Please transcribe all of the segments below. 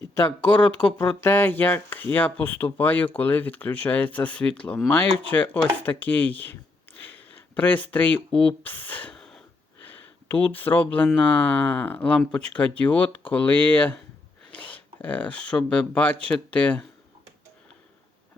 І Так, коротко про те, як я поступаю, коли відключається світло. Маючи ось такий пристрій УПС. Тут зроблена лампочка діод, коли, е, щоб бачити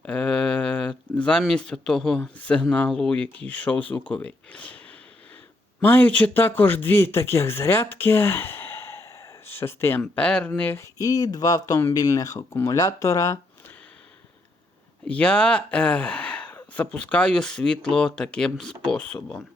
е, замість того сигналу, який йшов звуковий. Маючи також дві таких зарядки 6 амперних і два автомобільних акумулятора, я е, запускаю світло таким способом.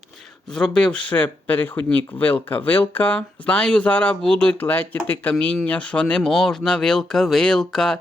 Зробивши переходник вилка-вилка, знаю, зараз будуть летіти каміння, що не можна, вилка-вилка.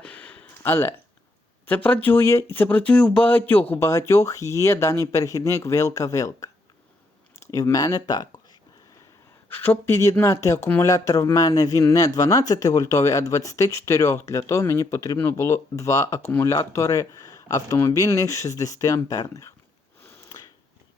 Але це працює, і це працює в багатьох. У багатьох є даний перехідник вилка-вилка. І в мене також. Щоб під'єднати акумулятор, в мене він не 12 вольтовий, а 24. Для того мені потрібно було два акумулятори автомобільних 60 амперних.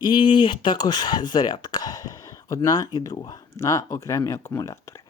І також зарядка. Одна і друга на окремі акумулятори.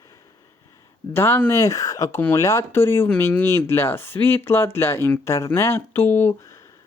Даних акумуляторів мені для світла, для інтернету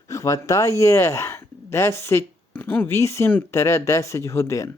хватає 10, ну, 8-10 годин.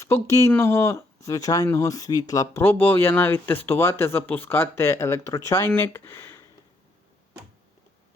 Спокійного, звичайного світла. Пробував я навіть тестувати, запускати електрочайник.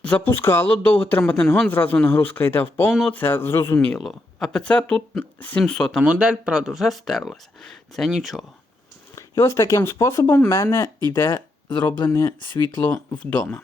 Запускало довго тримати нагон, зразу нагрузка йде в повну, це зрозуміло. А ПЦ тут 700 модель, правда, вже стерлася. Це нічого. І ось таким способом в мене йде зроблене світло вдома.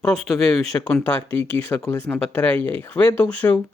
Просто вивівши контакти, які йшли колись на батареї, я їх видовжив,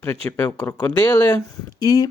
причепив крокодили і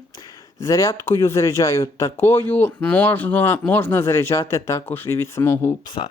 зарядкою заряджаю такою, можна, можна заряджати також і від самого пса.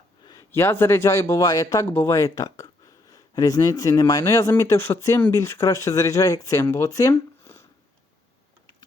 Я заряджаю, буває так, буває так. Різниці немає. Ну, я замітив, що цим більш краще заряджаю, як цим, бо цим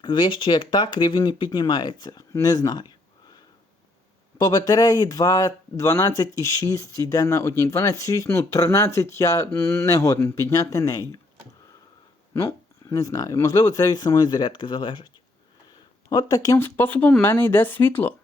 вище як так, рівень не піднімається. Не знаю. По батареї 12,6 йде на одній. 12,6, ну 13 я не годен підняти нею. Ну, не знаю. Можливо, це від самої зарядки залежить. От таким способом в мене йде світло.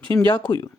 Всім дякую.